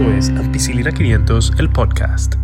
Es Ampicilina 500, el podcast.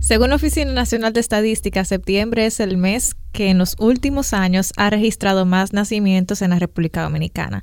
Según la Oficina Nacional de Estadística, septiembre es el mes que en los últimos años ha registrado más nacimientos en la República Dominicana.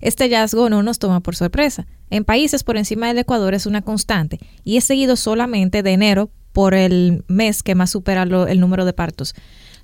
Este hallazgo no nos toma por sorpresa. En países por encima del Ecuador es una constante y es seguido solamente de enero por el mes que más supera el número de partos.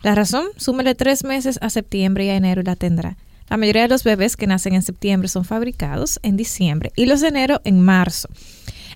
La razón, súmele tres meses a septiembre y a enero y la tendrá. La mayoría de los bebés que nacen en septiembre son fabricados en diciembre y los de enero en marzo.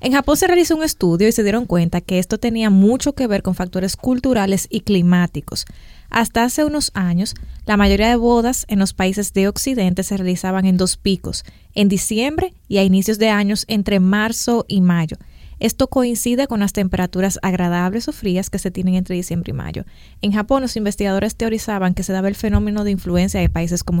En Japón se realizó un estudio y se dieron cuenta que esto tenía mucho que ver con factores culturales y climáticos. Hasta hace unos años, la mayoría de bodas en los países de Occidente se realizaban en dos picos, en diciembre y a inicios de años entre marzo y mayo. Esto coincide con las temperaturas agradables o frías que se tienen entre diciembre y mayo. En Japón, los investigadores teorizaban que se daba el fenómeno de influencia de países como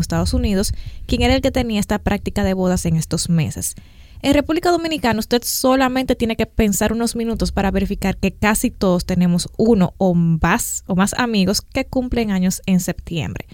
Estados Unidos, quien era el que tenía esta práctica de bodas en estos meses. En República Dominicana usted solamente tiene que pensar unos minutos para verificar que casi todos tenemos uno o más, o más amigos que cumplen años en septiembre.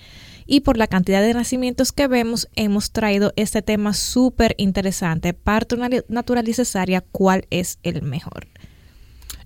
Y por la cantidad de nacimientos que vemos, hemos traído este tema súper interesante. Parto natural y cesárea, ¿cuál es el mejor?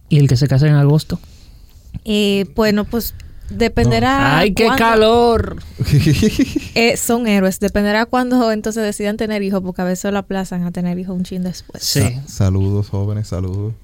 ¿Y el que se casa en agosto? Eh, bueno, pues Dependerá. ¡Ay, qué calor! Eh, son héroes. Dependerá cuando entonces decidan tener hijos, porque a veces lo aplazan a tener hijos un chin después. Sí. saludos, jóvenes, saludos.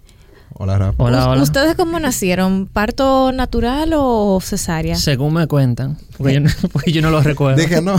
Hola, Rafa. Hola, hola. ¿Ustedes cómo nacieron? ¿Parto natural o cesárea? Según me cuentan, porque, yo, no, porque yo no lo recuerdo. Dije no.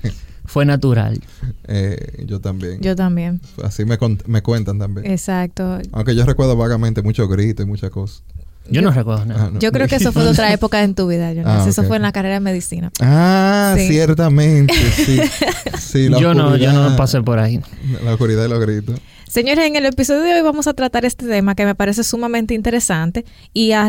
Fue natural. Eh, yo también. Yo también. Así me, me cuentan también. Exacto. Aunque yo recuerdo vagamente muchos gritos y muchas cosas. Yo no recuerdo nada. Ah, yo creo que eso fue de otra época en tu vida, Jonas. Ah, eso fue en la carrera de medicina. Ah, ciertamente, sí. yo no, yo no pasé por ahí. La oscuridad y los gritos. Señores, en el episodio de hoy vamos a tratar este tema que me parece sumamente interesante y a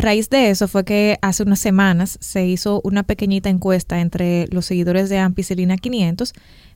raíz de eso fue que hace unas semanas se hizo una pequeñita encuesta entre los seguidores de Ampicilina 500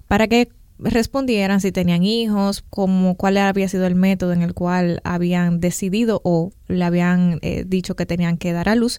para que respondieran si tenían hijos, cómo, cuál había sido el método en el cual habían decidido o le habían eh, dicho que tenían que dar a luz.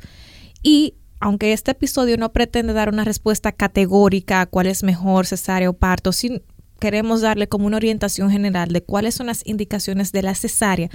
Y aunque este episodio no pretende dar una respuesta categórica a cuál es mejor, cesárea o parto, sí queremos darle como una orientación general de cuáles son las indicaciones de la cesárea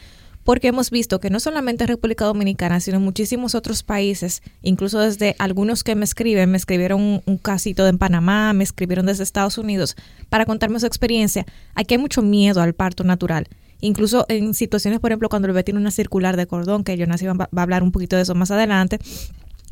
porque hemos visto que no solamente República Dominicana, sino en muchísimos otros países, incluso desde algunos que me escriben, me escribieron un, casito de Panamá, me escribieron desde Estados Unidos para contarme su experiencia. Aquí hay mucho miedo al parto natural. Incluso en situaciones, por ejemplo, cuando el bebé tiene una circular de cordón, que yo va, va a hablar un poquito de eso más adelante.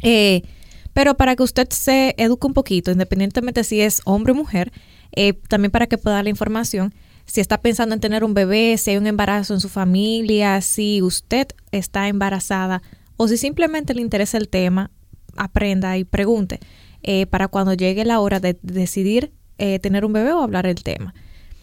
Eh, pero para que usted se eduque un poquito, independientemente si es hombre o mujer, eh, también para que pueda dar la información, si está pensando en tener un bebé, si hay un embarazo en su familia, si usted está embarazada o si simplemente le interesa el tema, aprenda y pregunte eh, para cuando llegue la hora de decidir eh, tener un bebé o hablar el tema.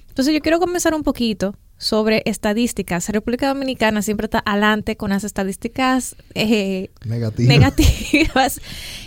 Entonces yo quiero comenzar un poquito sobre estadísticas. República Dominicana siempre está adelante con las estadísticas eh, negativas.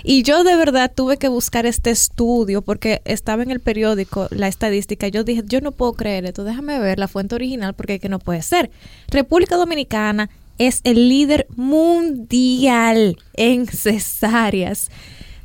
Y yo de verdad tuve que buscar este estudio porque estaba en el periódico la estadística. Yo dije, yo no puedo creer esto, déjame ver la fuente original porque que no puede ser. República Dominicana es el líder mundial en cesáreas.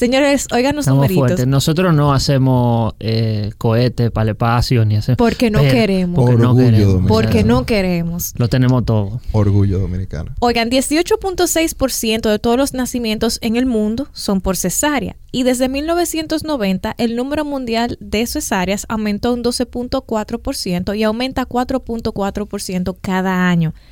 Señores, oigan los numeritos. Nosotros no hacemos eh, cohetes para el espacio ni hacemos. Porque no queremos. Porque no queremos. Porque no queremos. Lo tenemos todo. Orgullo dominicano. Oigan, 18.6% de todos los nacimientos en el mundo son por cesárea. Y desde 1990 el número mundial de cesáreas aumentó un 12.4% y aumenta 4.4% cada año.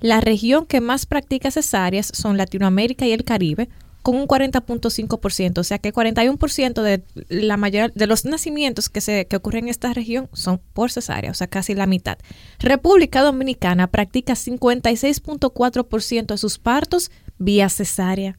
La región que más practica cesáreas son Latinoamérica y el Caribe, con un 40.5%, o sea que 41% de la mayoría de los nacimientos que se que ocurren en esta región son por cesárea, o sea, casi la mitad. República Dominicana practica 56.4% de sus partos vía cesárea.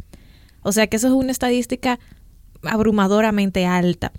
O sea que eso es una estadística abrumadoramente alta.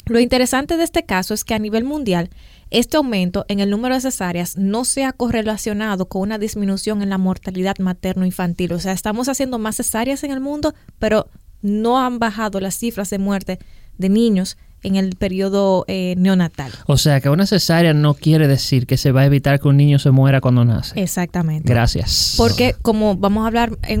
Lo interesante de este caso es que a nivel mundial este aumento en el número de cesáreas no se ha correlacionado con una disminución en la mortalidad materno-infantil. O sea, estamos haciendo más cesáreas en el mundo, pero no han bajado las cifras de muerte de niños en el periodo eh, neonatal. O sea, que una cesárea no quiere decir que se va a evitar que un niño se muera cuando nace. Exactamente. Gracias. Porque, como vamos a hablar en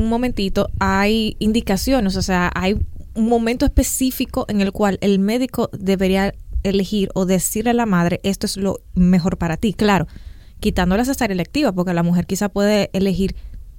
un momentito, hay indicaciones, o sea, hay un momento específico en el cual el médico debería elegir o decirle a la madre, esto es lo mejor para ti. Claro, quitando la cesárea electiva, porque la mujer quizá puede elegir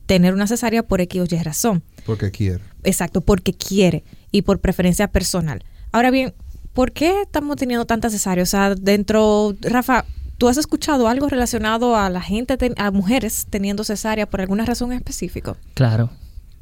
tener una cesárea por X o Y razón. Porque quiere. Exacto, porque quiere y por preferencia personal. Ahora bien, ¿por qué estamos teniendo tantas cesáreas? O sea, dentro, Rafa, ¿tú has escuchado algo relacionado a la gente, ten- a mujeres teniendo cesárea por alguna razón específica? Claro.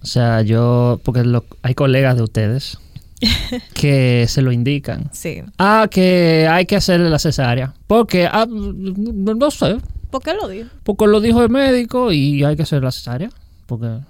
O sea, yo, porque lo- hay colegas de ustedes que se lo indican. Sí. Ah, que hay que hacerle la cesárea. Porque, ah, no no sé, ¿Por qué lo digo? porque lo dijo el médico y hay que hacer la cesárea. Porque, o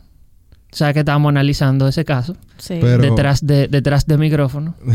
sea, que estábamos analizando ese caso Sí. Pero- detrás de detrás de micrófono.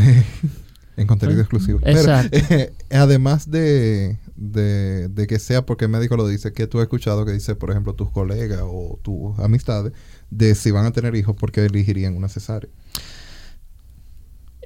En contenido Sí. exclusivo. Exacto. Pero, eh, además de, de, de que sea porque el médico lo dice, que tú has escuchado que dice, por ejemplo, tus colegas o tus amistades, de si van a tener hijos, porque elegirían una cesárea.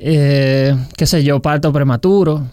Eh, qué sé yo, parto prematuro.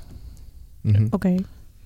Ok.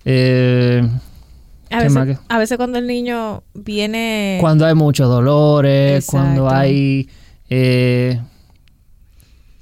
Eh, A ¿Qué veces, más que- a veces cuando el niño viene... cuando hay muchos dolores, Exacto. cuando hay... eh,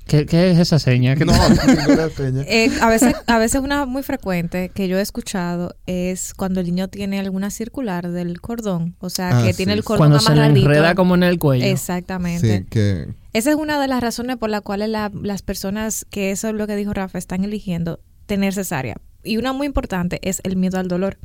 ¿qué, qué es esa seña? ¿Qué No, seña. Eh, a veces, a veces una muy frecuente que yo he escuchado es cuando el niño tiene alguna circular del cordón, o sea, Ah, que sí, tiene el cordón Cuando se le amarradito. enreda como en el cuello. Exactamente. Sí, que Esa es una de las razones por las cuales la- las personas, que eso es lo que dijo Rafa, están eligiendo tener cesárea. Y una muy importante es el miedo al dolor.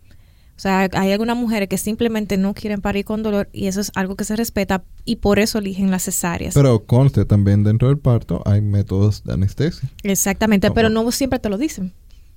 O sea, hay algunas mujeres que simplemente no quieren parir con dolor y eso es algo que se respeta y por eso eligen las cesáreas. Pero conste, también dentro del parto hay métodos de anestesia. Exactamente, pero no siempre te lo dicen.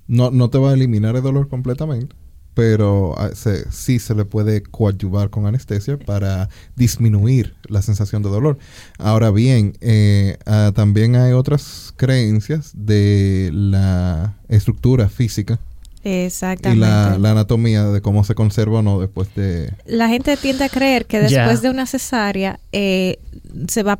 No, no te va a eliminar el dolor completamente, pero ah, se- sí se le puede coadyuvar con anestesia para disminuir la sensación de dolor. Ahora bien, eh, ah, también hay otras creencias de la estructura física y Exactamente. la, la anatomía de cómo se conserva o no después de... La gente tiende a creer que Ya. después de una cesárea eh, se va a,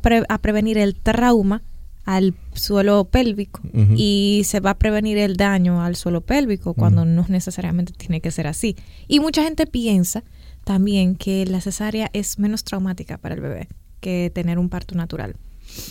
pre- a prevenir el trauma al suelo pélvico y se va a prevenir el daño al suelo pélvico cuando no necesariamente tiene que ser así. Y mucha gente piensa también que la cesárea es menos traumática para el bebé que tener un parto natural.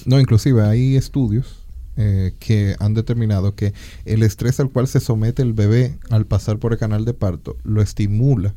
No, inclusive hay estudios eh, que han determinado que el estrés al cual se somete el bebé al pasar por el canal de parto lo estimula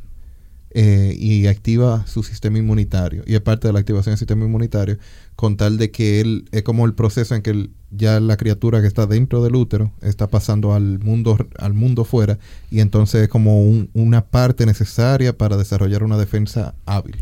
eh, y activa su sistema inmunitario. Y es parte de la activación del sistema inmunitario con tal de que él, es como el proceso en que ya la criatura que está dentro del útero está pasando al mundo, al mundo fuera y entonces es como un- una parte necesaria para desarrollar una defensa hábil.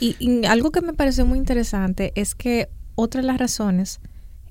Y, y algo que me pareció muy interesante es que otra de las razones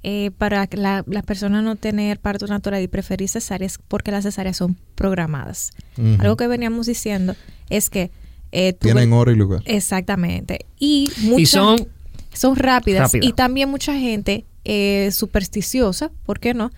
eh, para que la, las personas no tener parto natural y preferir cesáreas es porque las cesáreas son programadas. Algo que veníamos diciendo es que eh, Tienen ves- hora y lugar. exactamente y, mucha- Y son son rápidas Rápida. y también mucha gente eh, supersticiosa, ¿por qué no?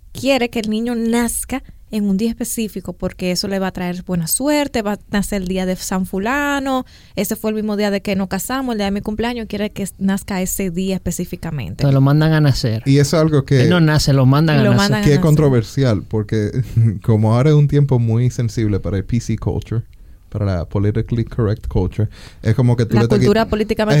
Quiere que el niño nazca en un día específico porque eso le va a traer buena suerte, va a nacer el día de San Fulano, ese fue el mismo día de que nos casamos, el día de mi cumpleaños, quiere que nazca ese día específicamente. te lo mandan a nacer. Y es algo que... Él no nace, lo mandan Lo a nacer. mandan que es nacer. controversial porque como ahora es un tiempo muy sensible para el PC culture, para la politically correct culture, es como que tú La le estás cultura políticamente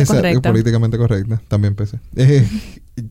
Exacto, correcta. políticamente correcta, también PC. Eh,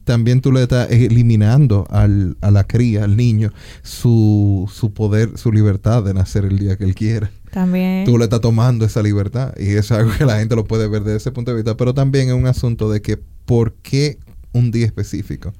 también tú le estás eliminando al, a la cría, al niño, su, su poder, su libertad de nacer el día que él quiera. También. Tú le estás tomando esa libertad y es algo que la gente lo puede ver desde ese punto de vista, pero también es un asunto de que por qué un día específico.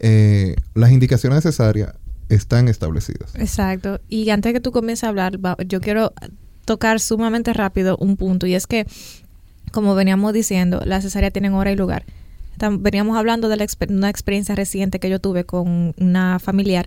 Eh, las indicaciones necesarias están establecidas. Exacto. Y antes que tú comiences a hablar, yo quiero tocar sumamente rápido un punto y es que, como veníamos diciendo, la cesárea tienen hora y lugar. Veníamos hablando de una experiencia reciente que yo tuve con una familiar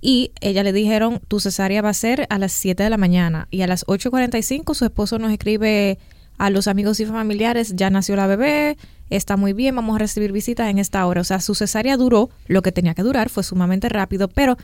y ella le dijeron, tu cesárea va a ser a las 7 de la mañana y a las 8.45 su esposo nos escribe a los amigos y familiares, ya nació la bebé, está muy bien, vamos a recibir visitas en esta hora. O sea, su cesárea duró lo que tenía que durar, fue sumamente rápido, pero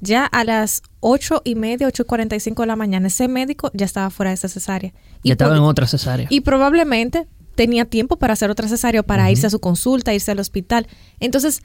ya a las ocho y media, ocho y cuarenta y cinco de la mañana, ese médico ya estaba fuera de esa cesárea. Ya estaba en otra cesárea. y probablemente tenía tiempo para hacer otra cesárea para irse a su consulta, irse al hospital. Entonces,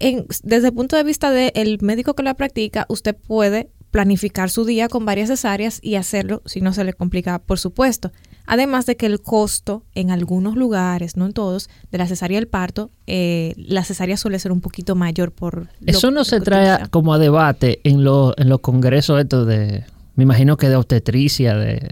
en- desde el punto de vista del médico que la practica, usted puede planificar su día con varias cesáreas y hacerlo si no se le complica, por supuesto. Además de que el costo en algunos lugares, no en todos, de la cesárea y el parto, eh, la cesárea suele ser un poquito mayor por... lo- Eso no lo se trae utiliza. como a debate en, los en los congresos estos de... Me imagino que de obstetricia, de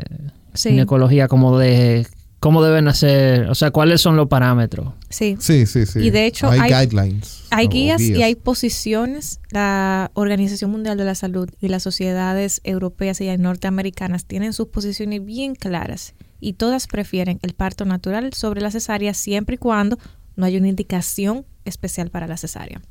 Sí. ginecología, como de cómo deben hacer, o sea, cuáles son los parámetros. Sí. Sí, sí, sí. Y de hecho hay, hay- guidelines. Hay o guías, y guías. hay posiciones. La Organización Mundial de la Salud y las sociedades europeas y norteamericanas tienen sus posiciones bien claras y todas prefieren el parto natural sobre la cesárea siempre y cuando no haya una indicación especial para la cesárea.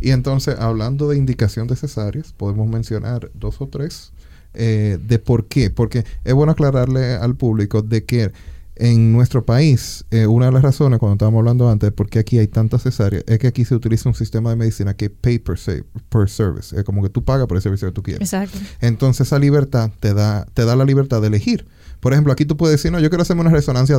Y entonces, hablando de indicación de cesáreas, podemos mencionar dos o tres eh, de por qué. Porque es bueno aclararle al público de que en nuestro país, eh, una de las razones, cuando estábamos hablando antes, de por qué aquí hay tantas cesáreas, es que aquí se utiliza un sistema de medicina que pay per, se- per service. Es como que tú pagas por el servicio que tú quieres. Exacto. Entonces esa libertad te da, te da la libertad de elegir. Por ejemplo, aquí tú puedes decir, no, yo quiero hacerme una resonancia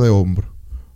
de hombro.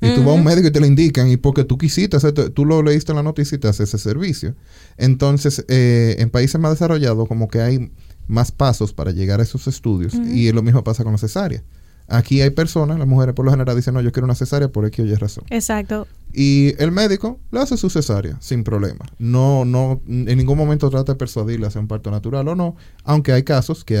Y tú vas a un médico y te lo indican, y porque tú quisiste, hacer- tú lo leíste en la noticia y te haces ese servicio. Entonces, eh, en países más desarrollados, como que hay más pasos para llegar a esos estudios, y lo mismo pasa con la cesárea. Aquí hay personas, las mujeres por lo general dicen, no, yo quiero una cesárea por X o Y razón. Exacto. Y el médico le hace su cesárea sin problema. No, no, en ningún momento trata de persuadirle a hacer un parto natural o no. Aunque hay casos que es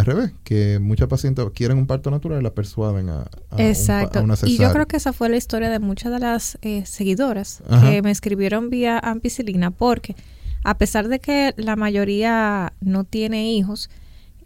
al revés, que muchas pacientes quieren un parto natural y la persuaden a, a un Exacto. a una y cesárea. yo creo que esa fue la historia de muchas de las eh, seguidoras Ajá. que me escribieron vía ampicilina porque a pesar de que la mayoría no tiene hijos,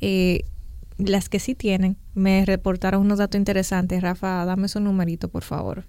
eh, las que sí tienen me reportaron unos datos interesantes. Rafa, dame su numerito, por favor.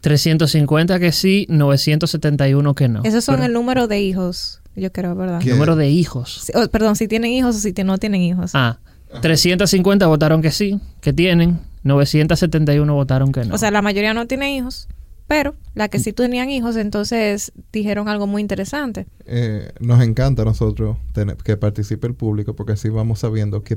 350 que sí, 971 que no. Esos son Pero- el número de hijos, yo creo, ¿verdad? ¿Qué? número de hijos. Sí, oh, perdón, si tienen hijos o si no tienen hijos. Ah, 350 votaron que sí, que tienen, 971 votaron que no. O sea, la mayoría no tiene hijos, pero la que sí tenían hijos, entonces dijeron algo muy interesante. Eh, nos encanta a nosotros tener, que participe el público porque así vamos sabiendo qué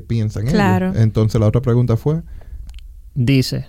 piensan Claro. ellos. Entonces la otra pregunta fue, Dice,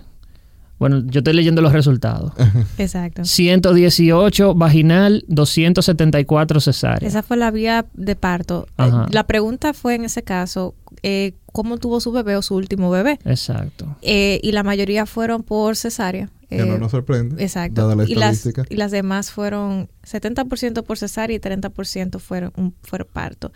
bueno, yo estoy leyendo los resultados. Exacto. 118 vaginal, 274 cesárea. Esa fue la vía de parto. Eh, Ajá. La pregunta fue en ese caso, eh, ¿cómo tuvo su bebé o su último bebé? Exacto. Eh, y la mayoría fueron por cesárea. Que Eh, no nos sorprende, Exacto. dada la y, las, estadística. y las demás fueron 70% por cesárea y 30% fueron, un, fueron parto.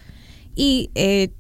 Y eh,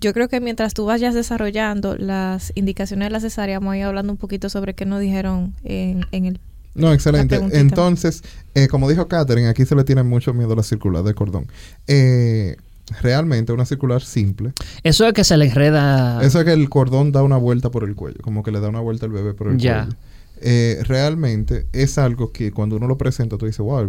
yo creo que mientras tú vayas desarrollando las indicaciones de la cesárea, vamos a ir hablando un poquito sobre qué nos dijeron en, en el... No, excelente. Entonces, eh, como dijo Catherine, aquí se le tiene mucho miedo a la circular de cordón. Eh, realmente una circular simple. Eso es que se le enreda. Eso es que el cordón da una vuelta por el cuello, como que le da una vuelta al bebé por el Ya. cuello. Eh, realmente es algo que cuando uno lo presenta, tú dices, wow, el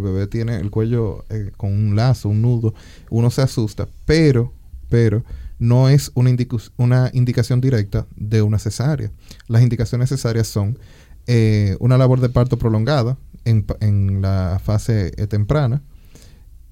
bebé tiene el cuello eh, con un lazo, un nudo, uno se asusta, pero, pero no es una, una indicación directa de una cesárea. Las indicaciones necesarias son eh, una labor de parto prolongada en, en la fase eh, temprana.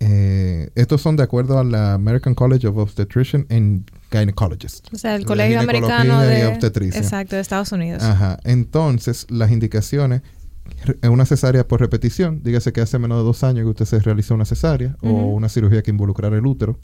Eh, estos son de acuerdo a la American College of Obstetrician and Gynecologists. O sea, el colegio americano de... obstetricia. Exacto, de Estados Unidos. Ajá. Entonces, las indicaciones, eh, una cesárea por repetición, dígase que hace menos de dos años que usted se realizó una cesárea o una cirugía que involucrara el útero,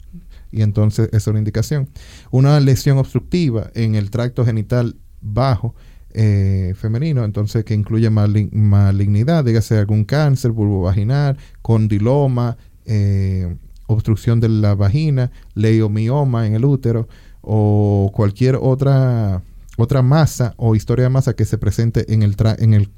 y entonces es una indicación. Una lesión obstructiva en el tracto genital bajo eh, femenino, entonces que incluye malin- malignidad, dígase algún cáncer vulvovaginal, condiloma, eh, obstrucción de la vagina, leiomioma en el útero o cualquier otra otra masa o historia de masa que se presente en el tra- en el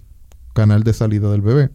canal de salida del bebé.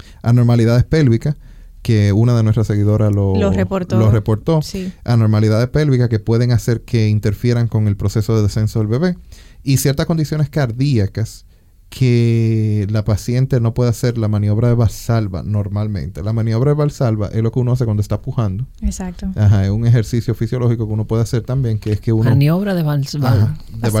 Anormalidades pélvicas que una de nuestras seguidoras lo, Lo reportó. lo reportó. Sí. Anormalidades pélvicas que pueden hacer que interfieran con el proceso de descenso del bebé. Y ciertas condiciones cardíacas que la paciente no puede hacer la maniobra de Valsalva normalmente. La maniobra de Valsalva es lo que uno hace cuando está pujando. Exacto. Ajá, es un ejercicio fisiológico que uno puede hacer también, que es que uno... Maniobra de Vals. Ajá, de Valsalva.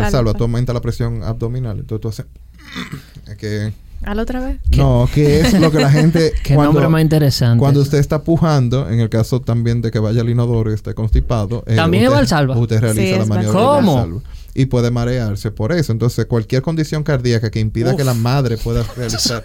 Valsalva, tú aumentas la presión abdominal. Entonces tú haces... Es que... ¿Al otra vez? No, que es lo que la gente... Qué cuando- nombre más interesante. cuando usted está pujando, en el caso también de que vaya al inodoro y esté constipado, eh, ¿También es usted, Valsalva? Usted realiza Sí, la es maniobra Valsalva. de ¿Cómo? Valsalva. Y puede marearse por eso. Entonces, cualquier condición cardíaca que impida Uf. que la madre pueda realizar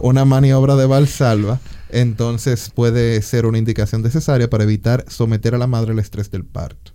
una maniobra de Valsalva, entonces puede ser una indicación necesaria para evitar someter a la madre al estrés del parto.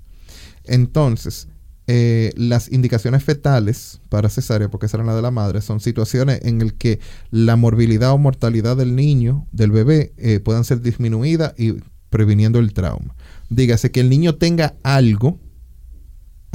Entonces, eh, las indicaciones fetales para cesárea, porque esa era la de la madre, son situaciones en las que la morbilidad o mortalidad del niño, del bebé, eh, puedan ser disminuidas y previniendo el trauma. Dígase que el niño tenga algo,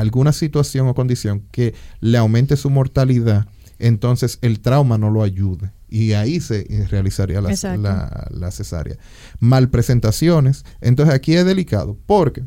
alguna situación o condición que le aumente su mortalidad, entonces el trauma no lo ayude. Y ahí se realizaría la, Exacto. la- la cesárea. Malpresentaciones. Entonces aquí es delicado porque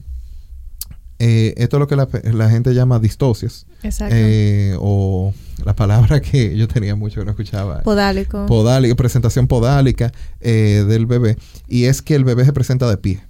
eh, esto es lo que la, la gente llama distocias. Exacto. eh, o la palabra que yo tenía mucho que no escuchaba. Podálico. Podálica, presentación podálica eh, del bebé. Y es que el bebé se presenta de pie.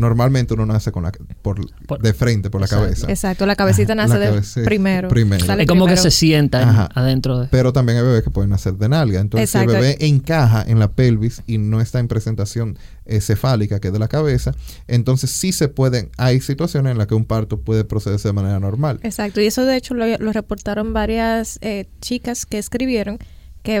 Normalmente uno nace con la, por, Por- de frente, por la Exacto. cabeza. Exacto, la cabecita Ajá, nace la de primero. primero. Sale Es como que se sienta Ajá. adentro de... Pero también hay bebés que pueden nacer de nalga. Entonces, si Exacto. el bebé encaja en la pelvis y no está en presentación eh, cefálica, que es de la cabeza, entonces sí se pueden. Hay situaciones en las que un parto puede procederse de manera normal. Exacto, y eso de hecho lo, lo reportaron varias eh, chicas que escribieron que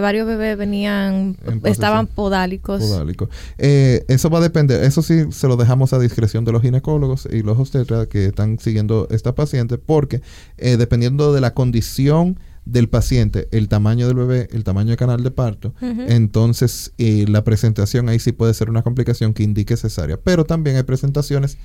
varios bebés venían, estaban podálicos. Podálico. Eh, eso va a depender, eso sí se lo dejamos a discreción de los ginecólogos y los obstetras que están siguiendo esta paciente, porque eh, dependiendo de la condición del paciente, el tamaño del bebé, el tamaño del canal de parto, entonces eh, la presentación ahí sí puede ser una complicación que indique cesárea, pero también hay presentaciones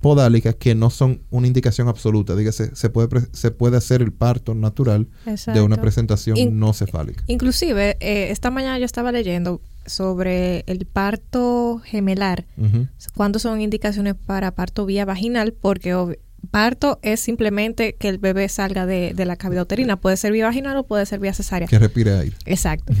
podálicas que no son una indicación absoluta, dígase, se puede, pre- se puede hacer el parto natural de una presentación In- no cefálica. Inclusive, eh, esta mañana yo estaba leyendo sobre el parto gemelar. Ujú. ¿Cuándo son indicaciones para parto vía vaginal? Porque parto es simplemente que el bebé salga de, de la cavidad uterina. Puede ser vía vaginal o puede ser vía cesárea. Que respire aire. Exacto.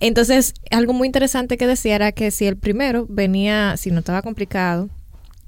Entonces, algo muy interesante que decía era que si el primero venía, si no estaba complicado,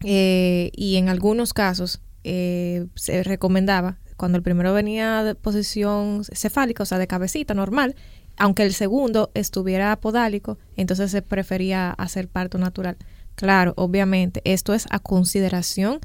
eh, y en algunos casos eh, se recomendaba, cuando el primero venía de posición cefálica, o sea, de cabecita normal, aunque el segundo estuviera podálico, entonces se prefería hacer parto natural. Claro, obviamente, esto es a consideración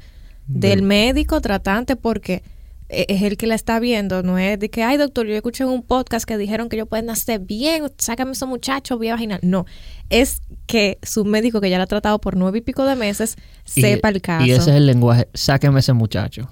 del Del- médico tratante porque es el que la está viendo, no es de que, ay doctor, yo escuché en un podcast que dijeron que yo puedo nacer bien, sácame esos muchachos vía vaginal. No, es que su médico que ya la ha tratado por nueve y pico de meses Y- sepa el caso. Y ese es el lenguaje. Sáqueme ese muchacho.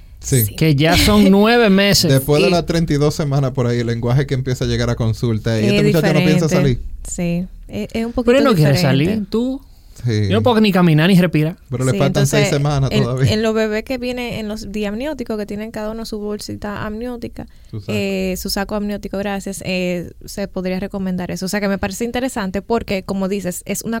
Sí. Sí. Que ya son nueve meses. Después de Y- las 32 semanas por ahí, el lenguaje que empieza a llegar a consulta. Y Es este muchacho no piensa salir. Sí, es, es un poquito Pero no quiere diferente. salir. Tú. Sí. Yo no puedo ni caminar ni respirar. Pero le Sí, faltan entonces, seis semanas en, todavía. En los bebés que vienen en los diamnióticos, que tienen cada uno su bolsita amniótica, Su saco. eh, su saco amniótico, gracias, eh, se podría recomendar eso. O sea que me parece interesante porque, como dices, es una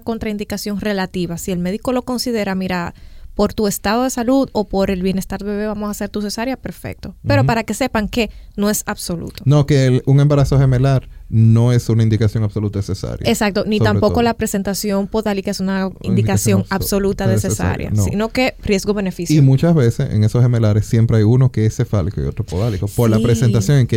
contraindicación relativa. Si el médico lo considera, mira, por tu estado de salud o por el bienestar del bebé vamos a hacer tu cesárea, perfecto. Pero para que sepan que no es absoluto. No, que el- un embarazo gemelar no es una indicación absoluta de cesárea. Exacto, ni tampoco todo. la presentación podálica es una indicación indicación abso- absoluta de de cesárea, cesárea, no. sino que riesgo-beneficio. Y muchas veces en esos gemelares siempre hay uno que es cefálico y otro podálico, por la presentación en que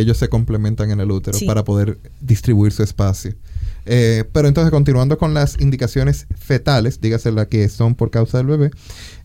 ellos se complementan en el útero Sí. para poder distribuir su espacio. Eh, pero entonces, continuando con las indicaciones fetales, dígase las que son por causa del bebé,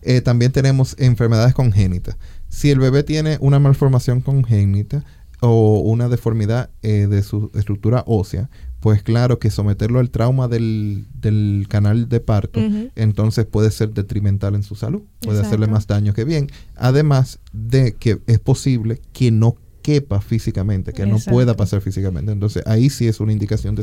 eh, también tenemos enfermedades congénitas. Si el bebé tiene una malformación congénita o una deformidad eh, de su estructura ósea, pues claro que someterlo al trauma del, del canal de parto, entonces puede ser detrimental en su salud, puede hacerle más daño que bien. Además de que es posible que no quepa físicamente, que no Exacto. pueda pasar físicamente. Entonces ahí sí es una indicación de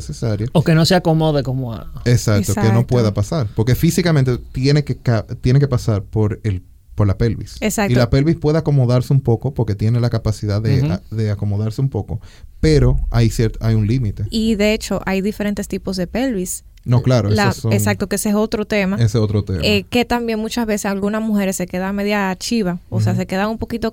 cesárea. O que no se acomode como a... Exacto, que no Exacto. pueda pasar, porque físicamente tiene que tiene que pasar por el por la pelvis. Exacto. Y la pelvis puede acomodarse un poco porque tiene la capacidad de, a- de acomodarse un poco, pero hay cierto hay un límite. Y de hecho, hay diferentes tipos de pelvis. No, claro, La- esos son- exacto, que ese es otro tema. ese es otro tema. eh, que también muchas veces algunas mujeres se quedan media chiva, o sea, se quedan un poquito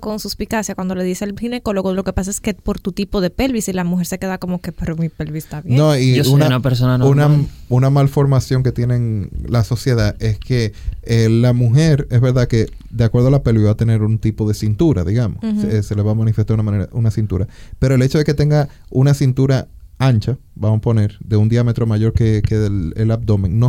con suspicacia cuando le dice el ginecólogo, lo que pasa es que por tu tipo de pelvis y la mujer se queda como que, pero mi pelvis está bien. No, y Yo soy una persona una, normal. una malformación que tienen la sociedad es que eh, la mujer, es verdad que de acuerdo a la pelvis va a tener un tipo de cintura, digamos. Se, se le va a manifestar de una manera, una cintura. Pero el hecho de que tenga una cintura ancha, vamos a poner, de un diámetro mayor que, que el, el abdomen, no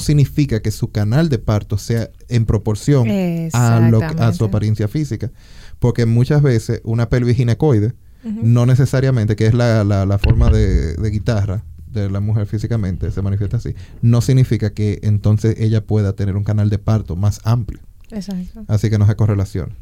significa que su canal de parto sea en proporción a, lo, que- a su apariencia física. Porque muchas veces una pelvis ginecoide, no necesariamente, que es la, la- la forma de, de guitarra de la mujer físicamente, se manifiesta así, no significa que entonces ella pueda tener un canal de parto más amplio. Exacto. Así que no se correlaciona.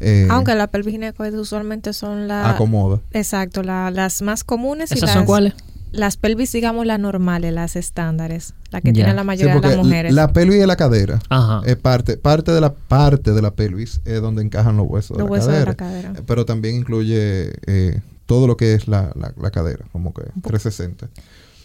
Eh, Aunque las pelvis ginecoides usualmente son las... acomoda. Exacto, la- las más comunes y ¿Esas las... son cuáles? Las pelvis, digamos, las normales, las estándares, la que Ya. tienen la Sí, mayoría de las mujeres. La pelvis de la cadera Ajá. es parte, parte de la parte de la pelvis es donde encajan los huesos, Los de, la huesos de cadera, la cadera. Eh, Pero también incluye eh, todo lo que es la, la- la cadera, como que 360.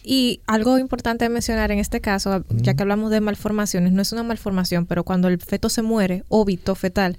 Y algo importante de mencionar en este caso, ya que hablamos de malformaciones, no es una malformación, pero cuando el feto se muere, óbito fetal,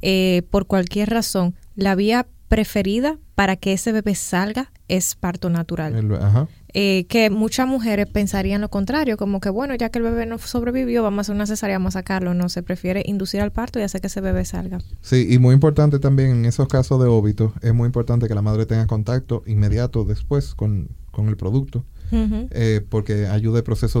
eh, por cualquier razón, la vía preferida para que ese bebé salga es parto natural. El- ajá. Eh, que muchas mujeres pensarían lo contrario, como que bueno, ya que el bebé no sobrevivió, vamos a hacer una cesárea, vamos a sacarlo. No, se prefiere inducir al parto y hacer que ese bebé salga. Sí, y muy importante también en esos casos de óbito, es muy importante que la madre tenga contacto inmediato después con, con el producto, Eh, porque ayuda el proceso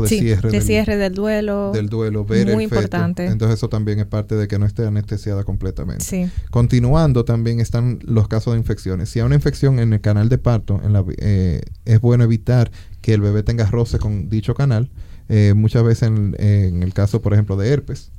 de Sí, cierre, de del, cierre del duelo. del duelo, ver Muy el feto. importante. Entonces eso también es parte de que no esté anestesiada completamente. Sí. Continuando también están los casos de infecciones. Si hay una infección en el canal de parto, en la, eh, es bueno evitar que el bebé tenga roce con dicho canal. Eh, muchas veces en, en el caso, por ejemplo, de herpes,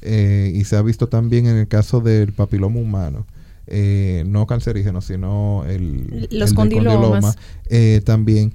eh, y se ha visto también en el caso del papiloma humano, eh, no cancerígeno, sino el, Los el condilomas. eh, también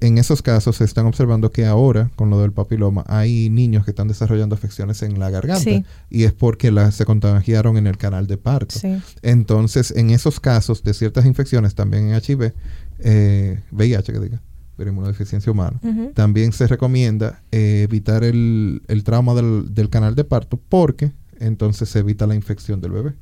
en esos casos se están observando que ahora, con lo del papiloma, hay niños que están desarrollando afecciones en la garganta Sí. y es porque las se contagiaron en el canal de parto. Sí. Entonces, en esos casos de ciertas infecciones, también en HIV, eh, VIH, que diga, pero inmunodeficiencia humana, también se recomienda eh, evitar el, el trauma del, del canal de parto porque entonces se evita la infección del bebé.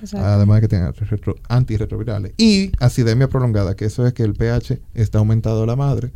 Exacto. Además de que tenga retro- antirretrovirales. Y acidemia prolongada, que eso es que el pH está aumentado de la madre.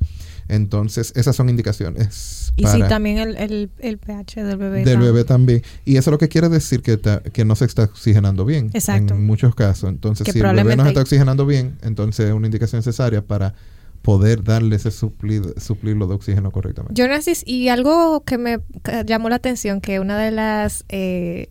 Entonces, esas son indicaciones y sí, para también el, el, el pH del bebé. del bebé también. Y eso lo que quiere decir que, ta- que no se está oxigenando bien. Exacto. En muchos casos. Entonces, Que si el bebé no se está oxigenando bien, entonces es una indicación necesaria para poder darle ese suplir, suplirlo de oxígeno correctamente. Jonasis, y algo que me llamó la atención, que una de las eh,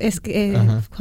es- eh,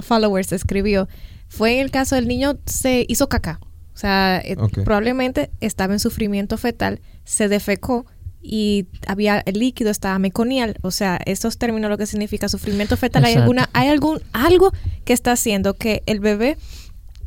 followers escribió, fue en el caso del niño se hizo caca. O sea, eh, probablemente estaba en sufrimiento fetal, se defecó y había el líquido estaba meconial, o sea, estos términos lo que significa sufrimiento fetal, hay alguna hay algún algo que está haciendo que el bebé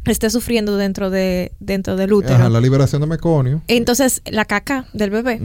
esté sufriendo dentro de dentro del útero. Ajá, la liberación de meconio. Entonces, la caca del bebé,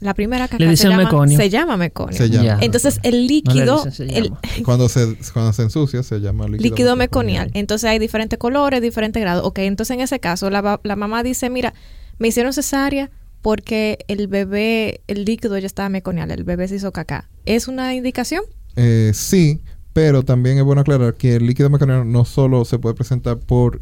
la primera caca Le se llama, meconio. se llama meconio. Se llama. Ya. Entonces, el líquido, dicen se el. Cuando se, cuando se ensucia se llama líquido, líquido meconial. Entonces, hay diferentes colores, diferentes grados. Ok, entonces en ese caso, la, la mamá dice, mira, me hicieron cesárea porque el bebé, el líquido ya estaba meconial, el bebé se hizo caca. ¿Es una indicación? Eh, sí, pero también es bueno aclarar que el líquido meconiano no solo se puede presentar por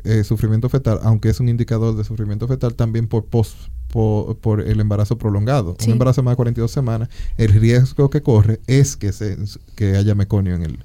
eh, sufrimiento fetal, aunque es un indicador de sufrimiento fetal, también por post, por, por el embarazo prolongado. Sí. Un embarazo de más de 42 semanas, el riesgo que corre es que, se, que haya meconio en él.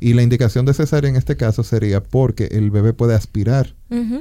Y la indicación de cesárea en este caso sería porque el bebé puede aspirar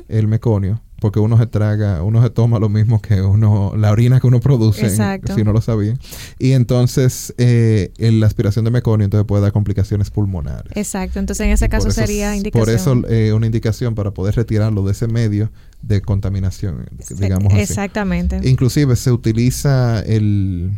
el meconio, porque uno se traga, uno se toma lo mismo que uno, la orina que uno produce, en- Exacto. si no lo sabía. Y entonces eh, el- la aspiración de meconio entonces puede dar complicaciones pulmonares. Exacto. Entonces, en ese Y caso sería es- indicación. Por eso eh, una indicación para poder retirarlo de ese medio de contaminación, digamos así. Exactamente. Inclusive se utiliza el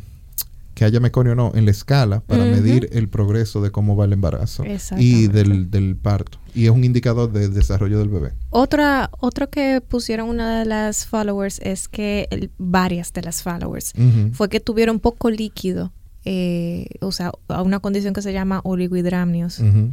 que haya meconio o no en la escala para medir el progreso de cómo va el embarazo y del, del parto. Y es un indicador del desarrollo del bebé. Otra, otro que pusieron una de las followers es que, el- varias de las followers, fue que tuvieron poco líquido, eh, o sea, a una condición que se llama oligohidramnios. Ujú.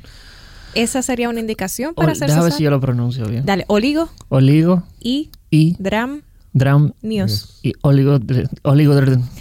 ¿Esa sería una indicación para hacer Déjame ver si yo lo pronuncio bien. Dale, oligo Oligo y y dram dram nios. y oligo oligo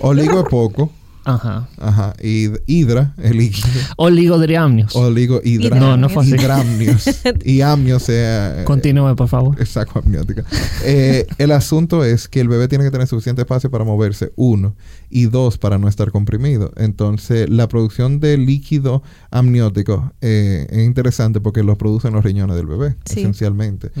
Oligo es poco. Ajá. Ajá. Y hidra es líquido. Oligodriamnios. Oligo hidra. No, no fue así. Hidramnios. y amnio sea. eh, Continúe, por favor. Exacto, amniótica. Eh, el asunto es que el bebé tiene que tener suficiente espacio para moverse, uno, y dos, para no estar comprimido. Entonces, la producción de líquido amniótico eh, es interesante porque lo producen los riñones del bebé, Sí. esencialmente. Mm.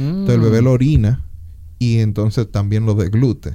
Entonces, el bebé lo orina y entonces también lo deglute.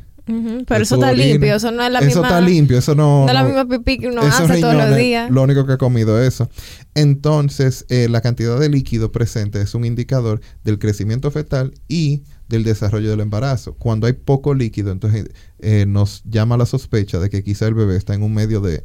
Pero eso está orina- limpio, eso no es la eso misma... está limpio, eso no... No es la misma pipí que uno hace todos los días. Lo único que ha comido es eso. Entonces, eh, la cantidad de líquido presente es un indicador del crecimiento fetal y del desarrollo del embarazo. Cuando hay poco líquido, entonces eh, nos llama la sospecha de que quizá el bebé está en un medio de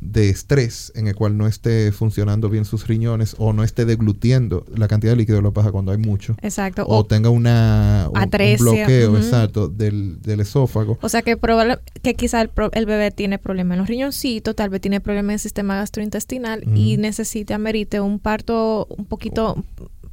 de estrés en el cual no esté funcionando bien sus riñones o no esté deglutiendo la cantidad de líquido lo pasa cuando hay mucho. Exacto. O, tenga una, un, bloqueo exacto del, del esófago. O sea que probable, que quizá el, pro- el bebé tiene problemas en los riñoncitos, tal vez tiene problemas en el sistema gastrointestinal y Ujú. necesite, amerite un parto un poquito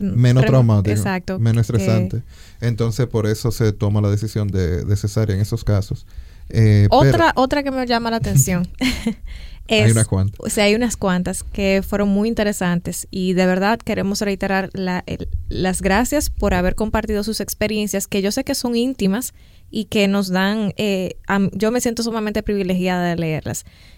menos traumático, Exacto. menos que- estresante. Entonces, por eso se toma la decisión de, de cesárea en esos casos. Eh, pero Otra, otra que me llama la atención es, hay unas cuantas. o sea, hay unas cuantas que fueron muy interesantes y de verdad queremos reiterar la- el- las gracias por haber compartido sus experiencias que yo sé que son íntimas y que nos dan, eh, yo me siento sumamente privilegiada de leerlas.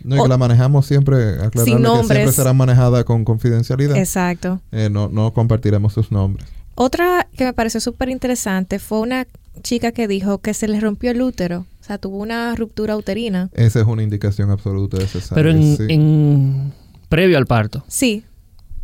No, y o- que la manejamos siempre, Sin que siempre nombres. será manejada con confidencialidad. Exacto. Eh, no, no compartiremos sus nombres. Otra que me pareció súper interesante fue una chica que dijo que se le rompió el útero, o sea, tuvo una ruptura uterina. Esa es una indicación absoluta de cesárea. Pero en, sí. en- previo al parto. Sí.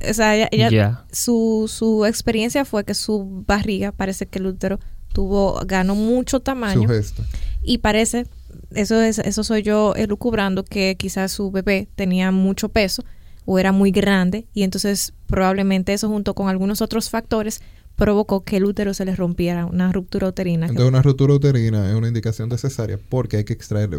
O sea, ella, ella- su, su experiencia fue que su barriga, parece que el útero tuvo, ganó mucho tamaño Su gesto. y parece, eso es, eso soy yo elucubrando que quizás su bebé tenía mucho peso o era muy grande y entonces probablemente eso junto con algunos otros factores provocó que el útero se le rompiera, una ruptura uterina. Entonces, una ruptura uterina es una indicación de cesárea porque hay que extraer el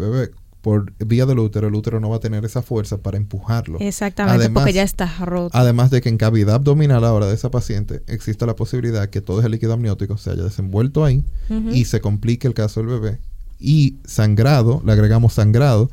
bebé. Por vía del útero, el útero no va a tener esa fuerza para empujarlo. Exactamente, Además- porque ya está roto. Además de que en cavidad abdominal ahora de esa paciente existe la posibilidad que todo ese líquido amniótico se haya desenvuelto ahí y se complique el caso del bebé. Y sangrado, le agregamos sangrado.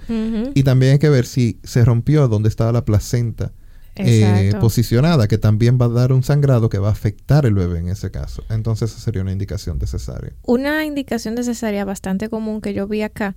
Y también hay que ver si se rompió donde estaba la placenta eh, posicionada, que también va a dar un sangrado que va a afectar el bebé en ese caso. Entonces, esa sería una indicación de cesárea. Una indicación de cesárea bastante común que yo vi acá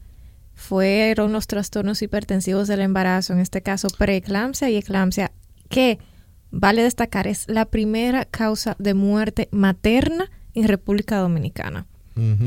fueron los trastornos hipertensivos del embarazo, en este caso preeclampsia y eclampsia, que vale destacar es la primera causa de muerte materna en República Dominicana.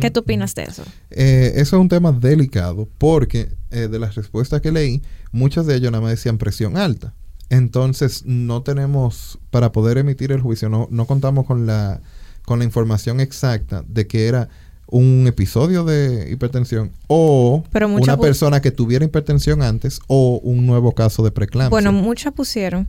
¿Qué tú opinas de eso? Eh, eso es un tema delicado porque eh, de las respuestas que leí, muchas de ellas nada más decían presión alta. Entonces no tenemos, para poder emitir el juicio, no, no contamos con la, con la información exacta de que era un episodio de hipertensión o Pero una persona que tuviera hipertensión antes o un nuevo caso de preeclampsia. Bueno, muchas pusieron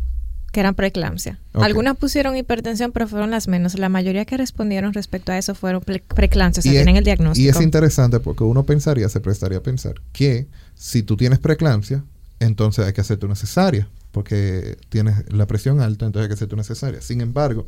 que eran preeclampsia. Algunas pusieron hipertensión, pero fueron las menos. La mayoría que respondieron respecto a eso fueron pre- preeclampsia, o sea, Y es- tienen el diagnóstico. Y es interesante porque uno pensaría, se prestaría a pensar que si tú tienes preeclampsia, entonces hay que hacerte una cesárea, porque tienes la presión alta, entonces hay que hacerte una cesárea. Sin embargo,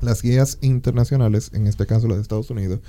las guías internacionales, en este caso las de Estados Unidos,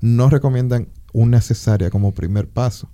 no recomiendan una cesárea como primer paso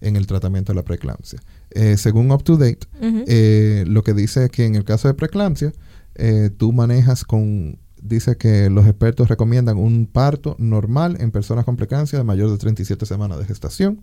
en el tratamiento de la preeclampsia. Eh, según Up to Date, Ujú. eh, lo que dice es que en el caso de preeclampsia, eh, tú manejas con, dice que los expertos recomiendan un parto normal en personas con preeclampsia de mayor de 37 semanas de gestación.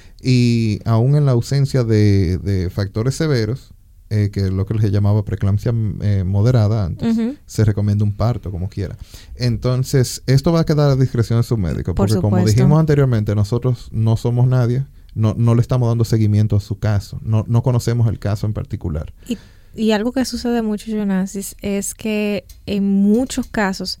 Y aún en la ausencia de, de factores severos, eh, que es lo que se llamaba preeclampsia eh, moderada antes, se recomienda un parto como quiera. Entonces, esto va a quedar a discreción de su médico, Por porque como dijimos anteriormente, nosotros no somos nadie, no, no le estamos dando seguimiento a su caso, no, no conocemos el caso en particular. Y, y algo que sucede mucho, Jonasis, es que en muchos casos,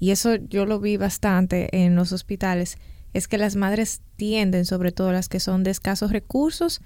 y eso yo lo vi bastante en los hospitales, es que las madres tienden, sobre todo las que son de escasos recursos,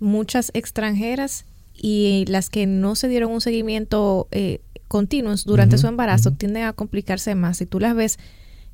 muchas extranjeras y las que no se dieron un seguimiento eh, continuo durante su embarazo, tienden a complicarse más. Si tú las ves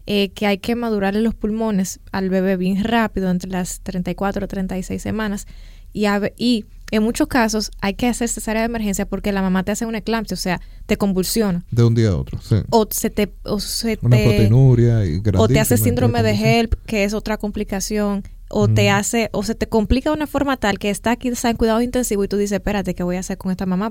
eh, que hay que madurarle los pulmones al bebé bien rápido, entre las 34 o 36 semanas, y, a y en muchos casos hay que hacer cesárea de emergencia porque la mamá te hace una eclampsia, o sea, te convulsiona. De un día a otro, sí. O se te, o se Una te- proteinuria y o te hace síndrome de. HELP, que es otra complicación, o te hace, o se te complica de una forma tal que está quizá en cuidado intensivo y tú dices, espérate, ¿qué voy a hacer con esta mamá?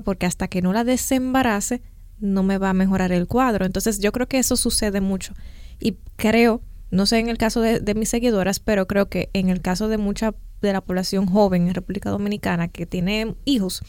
Porque hasta que no la desembarace, no me va a mejorar el cuadro. Entonces yo creo que eso sucede mucho. Y creo, no sé en el caso de, de mis seguidoras, pero creo que en el caso de mucha de la población joven en República Dominicana que tiene hijos,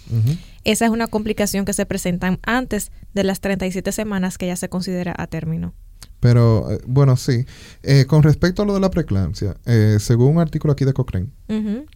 esa es una complicación que se presenta antes de las 37 semanas que ya se considera a término. Pero, eh, bueno, sí. Eh, con respecto a lo de la preeclampsia, eh, según un artículo aquí de Cochrane,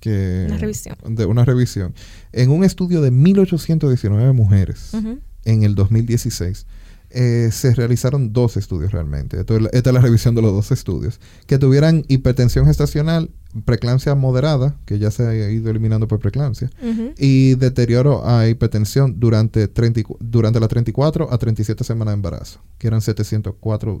que Una revisión. de una revisión, en un estudio de 1819 mujeres Ujú. en el 2016, eh, se realizaron dos estudios realmente. Esto esta es la revisión de los dos estudios. Que tuvieran hipertensión gestacional preeclampsia moderada, que ya se ha ido eliminando por preeclampsia, y deterioro a hipertensión durante, 30 y cu- durante las 34 a 37 semanas de embarazo, que eran 704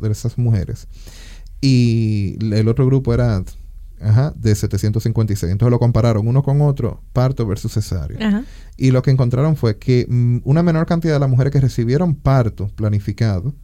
de esas mujeres. Y el otro grupo era ajá, de 756. Entonces lo compararon uno con otro, parto versus cesárea. Ajá. Y lo que encontraron fue que mm, una menor cantidad de las mujeres que recibieron parto planificado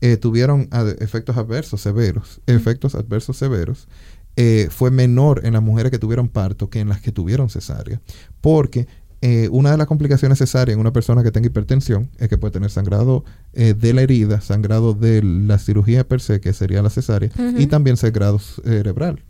eh, tuvieron efectos adversos severos, efectos adversos severos, eh, fue menor en las mujeres que tuvieron parto que en las que tuvieron cesárea. Porque eh, una de las complicaciones cesáreas en una persona que tenga hipertensión es que puede tener sangrado eh, de la herida, sangrado de la cirugía per se, que sería la cesárea, y también sangrado cerebral.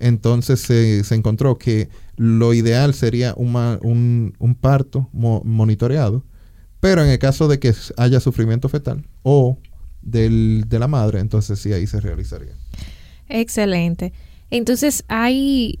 Entonces se, encontró que lo ideal sería un, un- parto mo- monitoreado, pero en el caso de que haya sufrimiento fetal o del, de la madre, entonces sí ahí se realizaría. Excelente. Entonces, hay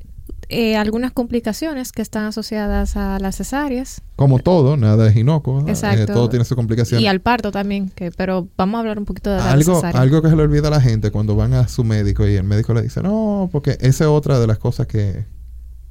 eh, algunas complicaciones que están asociadas a las cesáreas Como todo, nada es inocuo. Exacto. Eh, todo tiene su complicación. y al parto también, que, pero vamos a hablar un poquito de la algo, cesárea. algo que se le olvida a la gente cuando van a su médico y el médico le dice, no, porque esa es otra de las cosas que,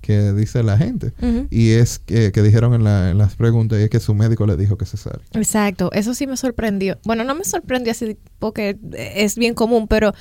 que dice la gente. Y es que, que dijeron en, la- en las preguntas y es que su médico le dijo que cesárea. Exacto, eso sí me sorprendió. Bueno, no me sorprendió así porque es bien común, pero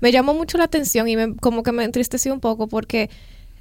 me llamó mucho la atención y me, como que me entristeció un poco porque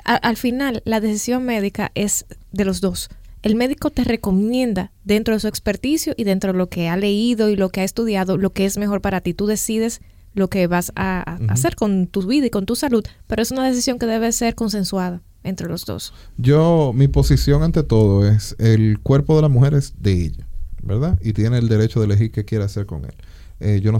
a- al final la decisión médica es de los dos. El médico te recomienda dentro de su experticio y dentro de lo que ha leído y lo que ha estudiado lo que es mejor para ti. Tú decides lo que vas a, hacer con tu vida y con tu salud, pero es una decisión que debe ser consensuada entre los dos. Yo, mi posición ante todo es el cuerpo de la mujer es de ella, ¿verdad? Y tiene el derecho de elegir qué quiere hacer con él. Eh, yo no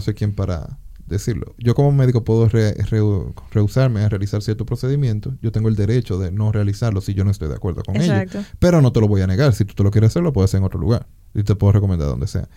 sé quién para decirlo. Yo como médico puedo re- re- rehusarme a realizar cierto procedimiento. Yo tengo el derecho de no realizarlo si yo no estoy de acuerdo con ello. Exacto. Pero no te lo voy a negar. Si tú te lo quieres hacer, lo puedes hacer en otro lugar. Y te puedo recomendar donde sea.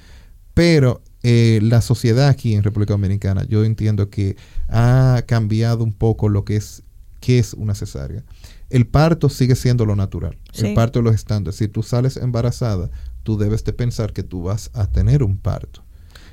Pero eh, la sociedad aquí en República Dominicana, yo entiendo que ha cambiado un poco lo que es, qué es una cesárea. El parto sigue siendo lo natural. Sí. El parto es lo estándar. Si tú sales embarazada, tú debes de pensar que tú vas a tener un parto.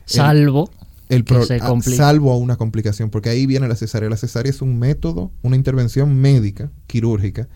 Salvo El Que pro- se a- complica. salvo a una complicación, porque ahí viene la cesárea. La cesárea es un método, una intervención médica, quirúrgica,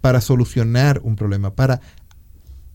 para solucionar un problema, para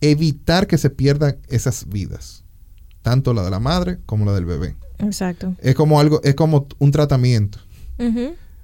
evitar que se pierdan esas vidas, tanto la de la madre como la del bebé. Exacto. Es como algo, es como un tratamiento.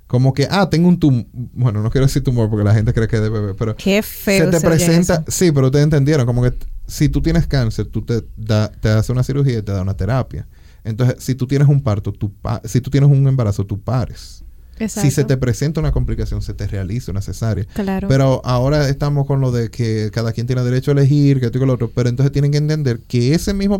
Como que, ah, tengo un tumor. Bueno, no quiero decir tumor porque la gente cree que es de bebé, pero Qué feo. se te se presenta. eso. Sí, pero ustedes entendieron. Como que si tú tienes cáncer, tú te, da, te hace una cirugía y te da una terapia. Entonces, si tú tienes un parto, tú pa- si tú tienes un embarazo, tú pares. Exacto. Si se te presenta una complicación, se te realiza una cesárea. Claro. Pero ahora estamos con lo de que cada quien tiene derecho a elegir, que esto y que lo otro. Pero entonces tienen que entender que ese mismo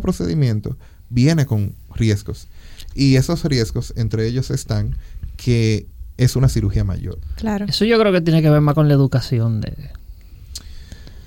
procedimiento viene con riesgos. Y esos riesgos, entre ellos están que es una cirugía mayor. claro. Eso yo creo que tiene que ver más con la educación de,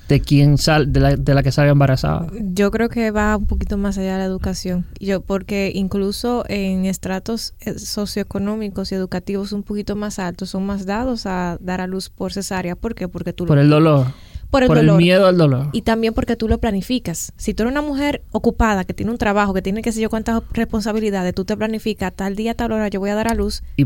de quien sal, de la, de la que salga embarazada. Yo creo que va un poquito más allá de la educación. Yo, porque incluso en estratos eh, socioeconómicos y educativos un poquito más altos son más dados a dar a luz por cesárea. ¿Por qué? Porque tú Por lo, el dolor. Por el por dolor. el miedo al dolor. Y también porque tú lo planificas. Si tú eres una mujer ocupada, que tiene un trabajo, que tiene qué sé yo cuántas responsabilidades, tú te planificas, tal día, tal hora yo voy a dar a luz. Y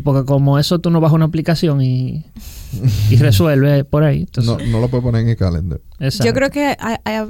porque como eso tú no bajas una aplicación y, y resuelves por ahí. Entonces, No, no lo puedo poner en el calendar. exacto. Yo creo que hay- hay-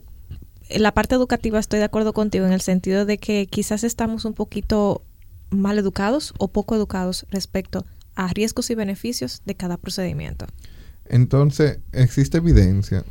en la parte educativa estoy de acuerdo contigo en el sentido de que quizás estamos un poquito mal educados o poco educados respecto a riesgos y beneficios de cada procedimiento. Entonces, existe evidencia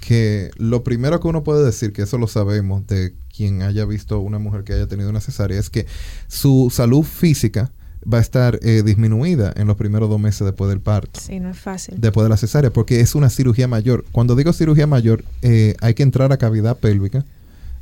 que lo primero que uno puede decir, que eso lo sabemos de quien haya visto una mujer que haya tenido una cesárea, es que su salud física va a estar eh, disminuida en los primeros dos meses después del parto. Sí, no es fácil. después de la cesárea, porque es una cirugía mayor. Cuando digo cirugía mayor, eh, hay que entrar a cavidad pélvica.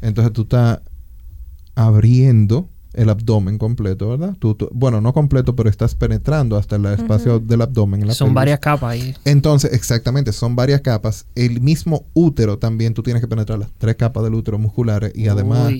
Entonces tú estás abriendo el abdomen completo, ¿verdad? Tú, tú- bueno, no completo, pero estás penetrando hasta el espacio del abdomen. en la Son pelvis. varias capas ahí. Entonces, exactamente, son varias capas. El mismo útero también, tú tienes que penetrar las tres capas del útero musculares y además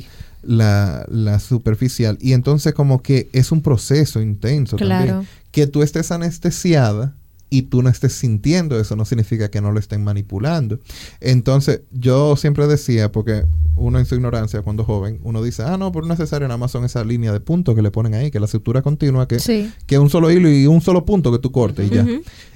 la, la superficial. Y entonces como que es un proceso intenso Claro. también. Que tú estés anestesiada y tú no estés sintiendo eso, no significa que no lo estén manipulando. Entonces, yo siempre decía, porque uno en su ignorancia, cuando joven, uno dice, ah, no, por una cesárea nada más son esa línea de puntos que le ponen ahí, que la sutura continua, que, Sí. que un solo hilo y un solo punto que tú cortes y ya.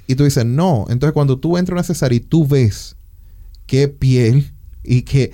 Y tú dices, no. Entonces, cuando tú entras a una cesárea y tú ves qué piel y que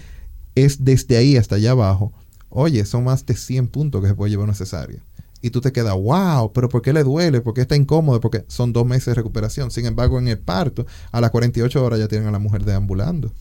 es desde ahí hasta allá abajo, oye, son más de 100 puntos que se puede llevar una cesárea. Y tú te quedas, wow, pero ¿por qué le duele? ¿Por qué está incómodo? Porque son dos meses de recuperación. Sin embargo, en el parto, a las 48 horas ya tienen a la mujer deambulando.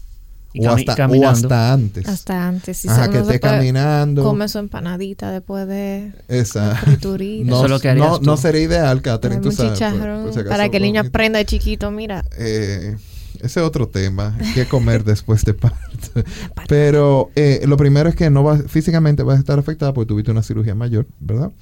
Y O hasta, o hasta antes. Hasta antes. Si Ajá, se- que esté caminando. Come su empanadita después de Esa. No, Eso es lo que no, no sería ideal, Catherine, tú sabes. por- chicharrón por si acaso, para que el niño aprenda de chiquito, mira. Eh, ese es otro tema, qué comer después de parto. Pero eh, lo primero es que no vas, físicamente vas a estar afectada porque tuviste una cirugía mayor, ¿verdad?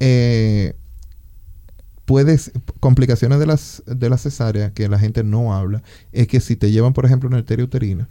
Eh, puedes, complicaciones de las de la cesárea que la gente no habla, es que si te llevan, por ejemplo, una arteria uterina,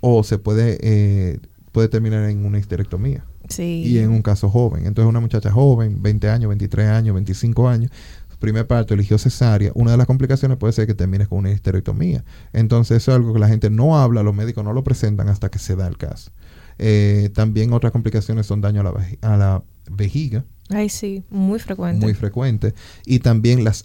o se puede, eh, puede terminar en una histerectomía Sí. y en un caso joven. Entonces una muchacha joven, 20 años, 23 años, 25 años, primer parto eligió cesárea, una de las complicaciones puede ser que termines con una histerectomía. Entonces eso es algo que la gente no habla, los médicos no lo presentan hasta que se da el caso. Eh, también otras complicaciones son daño a la, a la vejiga, Ay, sí, muy frecuente. muy frecuente, y también las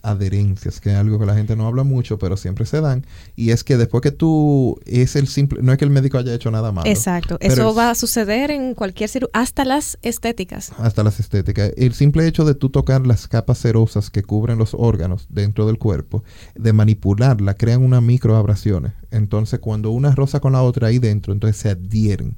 adherencias, que es algo que la gente no habla mucho, pero siempre se dan, y es que después que tú, es el simple, no es que el médico haya hecho nada malo. Exacto. Eso es- va a suceder en cualquier cirugía, hasta las estéticas. hasta las estéticas. El simple hecho de tú tocar las capas cerosas que cubren los órganos dentro del cuerpo, de manipularla, crean unas microabrasiones. Entonces, cuando una rosa con la otra ahí dentro, entonces se adhieren.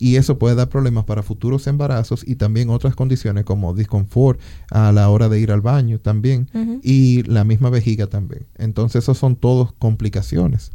Y eso puede dar problemas para futuros embarazos y también otras condiciones como disconfort a la hora de ir al baño también y la misma vejiga también. Entonces, esos son todos complicaciones.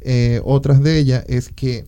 Eh, otras de ellas es que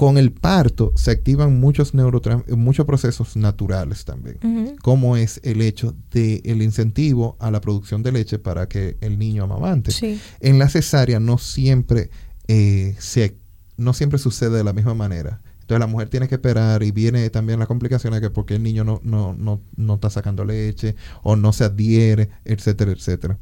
con el parto se activan muchos muchos procesos naturales también, como es el hecho del incentivo a la producción de leche para que el niño amamante. Sí. En la cesárea no siempre eh, se no siempre sucede de la misma manera. Entonces la mujer tiene que esperar y viene también la complicación de que porque el niño no, no, no, no está sacando leche o no se adhiere, etcétera, etcétera.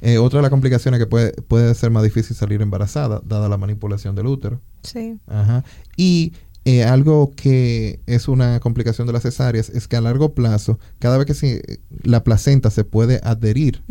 Eh, otra de las complicaciones que puede, puede ser más difícil salir embarazada, dada la manipulación del útero. Sí. Ajá. Y eh, algo que es una complicación de las cesáreas es que a largo plazo, cada vez que se- la placenta se puede adherir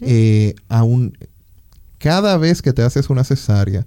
eh, a un... Cada vez que te haces una cesárea,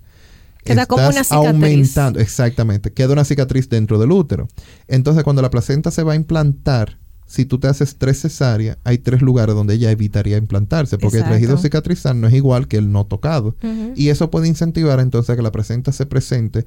Queda como una cicatriz. aumentando, exactamente, queda una cicatriz dentro del útero. Entonces, cuando la placenta se va a implantar, si tú te haces tres cesáreas, hay tres lugares donde ella evitaría implantarse, porque el tejido cicatrizal no es igual que el no tocado. Y eso puede incentivar entonces a que la placenta se presente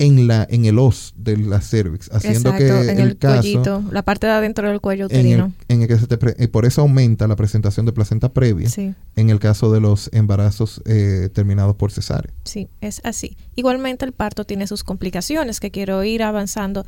en la en el os de la cervix, haciendo Exacto, que en el, el, caso cuellito, la parte de adentro del cuello en el, uterino. en el que se te pre- eh, por eso aumenta la presentación de placenta previa Sí, en el caso de los embarazos eh, terminados por cesárea. sí, es así. Igualmente el parto tiene sus complicaciones que quiero ir avanzando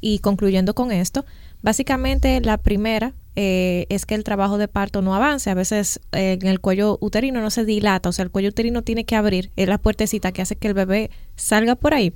y concluyendo con esto. Básicamente la primera eh, es que el trabajo de parto no avance. A veces eh, en el cuello uterino no se dilata, o sea, el cuello uterino tiene que abrir, es la puertecita que hace que el bebé salga por ahí.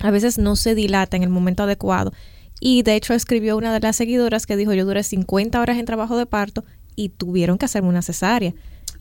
A veces no se dilata en el momento adecuado. Y de hecho escribió una de las seguidoras que dijo, yo duré 50 horas en trabajo de parto y tuvieron que hacerme una cesárea.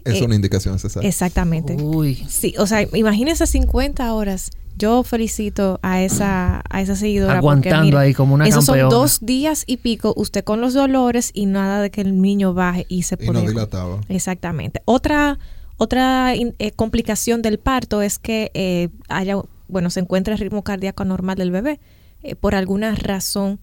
Es Eh, una indicación cesárea. Exactamente. Uy. Sí, o sea, imagínense 50 horas. Yo felicito a esa, a esa seguidora. porque, Aguantando mire, ahí como una Esos son campeona. dos días y pico, usted con los dolores y nada de que el niño baje y se y no pone. dilataba. Exactamente. Otra, otra eh, complicación del parto es que eh, haya, bueno, se encuentre el ritmo cardíaco anormal del bebé eh, por alguna razón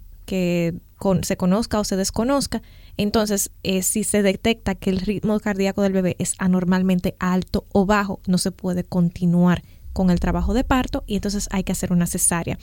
que se conozca o se desconozca. Entonces, eh, si se detecta que el ritmo cardíaco del bebé es anormalmente alto o bajo, no se puede continuar con el trabajo de parto y entonces hay que hacer una cesárea.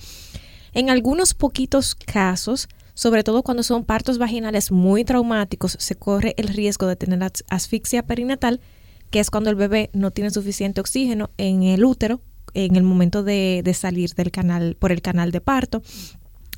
En algunos poquitos casos, sobre todo cuando son partos vaginales muy traumáticos, se corre el riesgo de tener as- asfixia perinatal, que es cuando el bebé no tiene suficiente oxígeno en el útero en el momento de, de salir del canal por el canal de parto.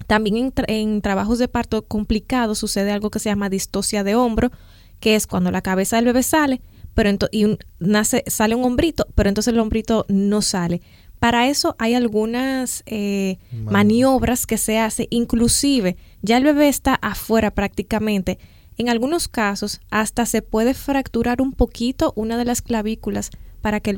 También en, tra- en trabajos de parto complicados sucede algo que se llama distosia de hombro, que es cuando la cabeza del bebé sale, pero y un- nace, sale un hombrito, pero entonces el hombrito no sale. Para eso hay algunas eh, Man- maniobras que se hace, inclusive ya el bebé está afuera prácticamente, En algunos casos hasta se puede fracturar un poquito una de las clavículas para que el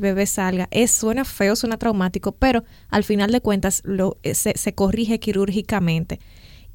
bebé salga. Es, suena feo, suena traumático, pero al final de cuentas lo, eh, se, se corrige quirúrgicamente.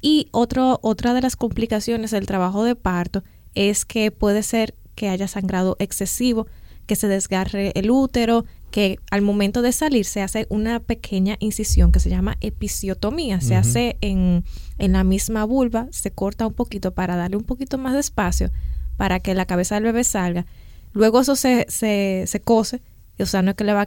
Y otro, otra de las complicaciones del trabajo de parto es que puede ser que haya sangrado excesivo, que se desgarre el útero, que al momento de salir se hace una pequeña incisión que se llama episiotomía. Se hace en, en, la misma vulva, se corta un poquito para darle un poquito más de espacio para que la cabeza del bebé salga. Luego eso se, se, se cose, o sea, no es que le va a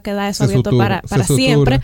quedar eso abierto para, para siempre.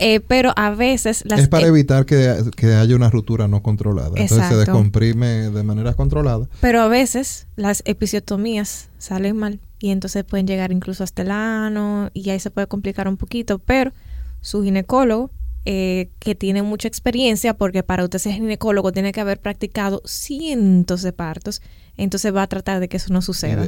Eh, pero a veces las... Es para e evitar que, que, haya una ruptura no controlada. Entonces se descomprime de manera controlada. Pero a veces las episiotomías salen mal y entonces pueden llegar incluso hasta el ano y ahí se puede complicar un poquito, pero su ginecólogo, eh, que tiene mucha experiencia, porque para usted ser ginecólogo tiene que haber practicado cientos de partos, entonces va a tratar de que eso no suceda.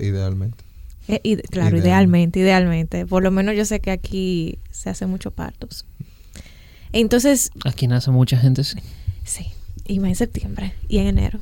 idealmente. Eh, claro, idealmente, idealmente. Por lo menos yo sé que aquí se hace muchos partos. Entonces... Aquí nace mucha gente, sí. Sí, y va en septiembre y en enero.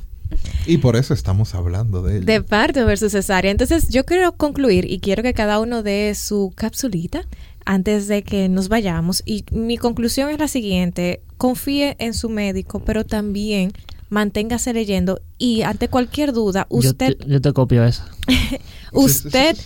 Y por eso estamos hablando de ello. De parto versus cesárea. Entonces yo quiero concluir y quiero que cada uno dé su capsulita antes de que nos vayamos. Y mi conclusión es la siguiente. Confíe en su médico, pero también manténgase leyendo y ante cualquier duda, usted... Yo te, copio eso. usted...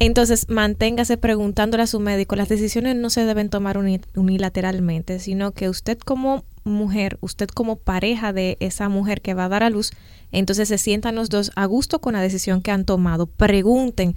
Entonces, manténgase preguntándole a su médico. Las decisiones no se deben tomar unilateralmente, sino que usted como mujer, usted como pareja de esa mujer que va a dar a luz, entonces se sientan los dos a gusto con la decisión que han tomado. Pregunten.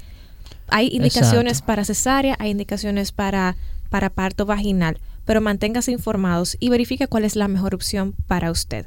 Hay indicaciones para cesárea, hay indicaciones para, para parto vaginal, pero manténgase informados y verifique cuál es la mejor opción para usted.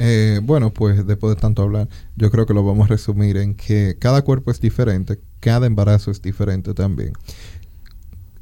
Eh, bueno, pues después de tanto hablar, yo creo que lo vamos a resumir en que cada cuerpo es diferente, cada embarazo es diferente también.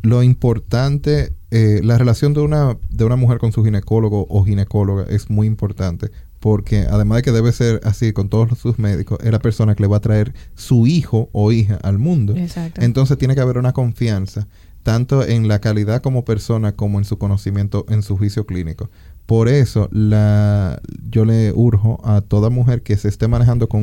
Lo importante, eh, la relación de una, de una mujer con su ginecólogo o ginecóloga es muy importante porque además de que debe ser así con todos sus médicos, es la persona que le va a traer su hijo o hija al mundo. Entonces tiene que haber una confianza, tanto en la calidad como persona como en su conocimiento, en su juicio clínico. Por eso la, yo le urjo a toda mujer que se esté manejando con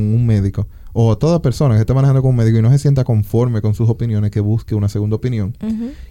un médico o a toda persona que esté manejando con un médico y no se sienta conforme con sus opiniones, que busque una segunda opinión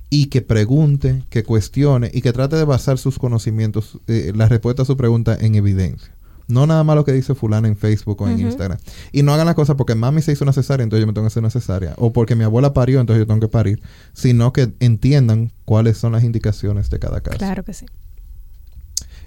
y que pregunte, que cuestione y que trate de basar sus conocimientos, eh, la respuesta a su pregunta en evidencia. No nada más lo que dice fulana en Facebook o en Instagram. Y no hagan las cosas porque mami se hizo una cesárea, entonces yo me tengo que hacer una cesárea. O porque mi abuela parió, entonces yo tengo que parir. Sino que entiendan cuáles son las indicaciones de cada caso. Claro que sí.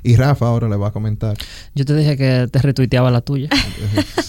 Y Rafa ahora le va a comentar. Yo te dije que te retuiteaba la tuya.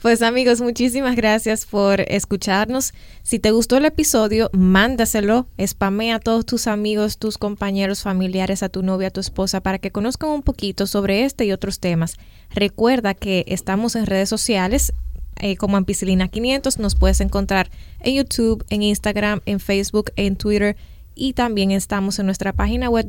Pues amigos, muchísimas gracias por escucharnos. Si te gustó el episodio, mándaselo, spamea a todos tus amigos, tus compañeros, familiares, a tu novia, a tu esposa, para que conozcan un poquito sobre este y otros temas. Recuerda que estamos en redes sociales, eh, como Ampicilina 500. Nos puedes encontrar en YouTube, en Instagram, en Facebook, en Twitter y también estamos en nuestra página web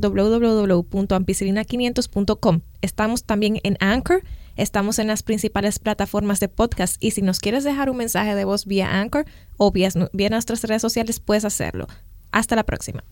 www.ampicilina500.com. Estamos también en Anchor, estamos en las principales plataformas de podcast y si nos quieres dejar un mensaje de voz vía Anchor o vía, vía nuestras redes sociales, puedes hacerlo. Hasta la próxima.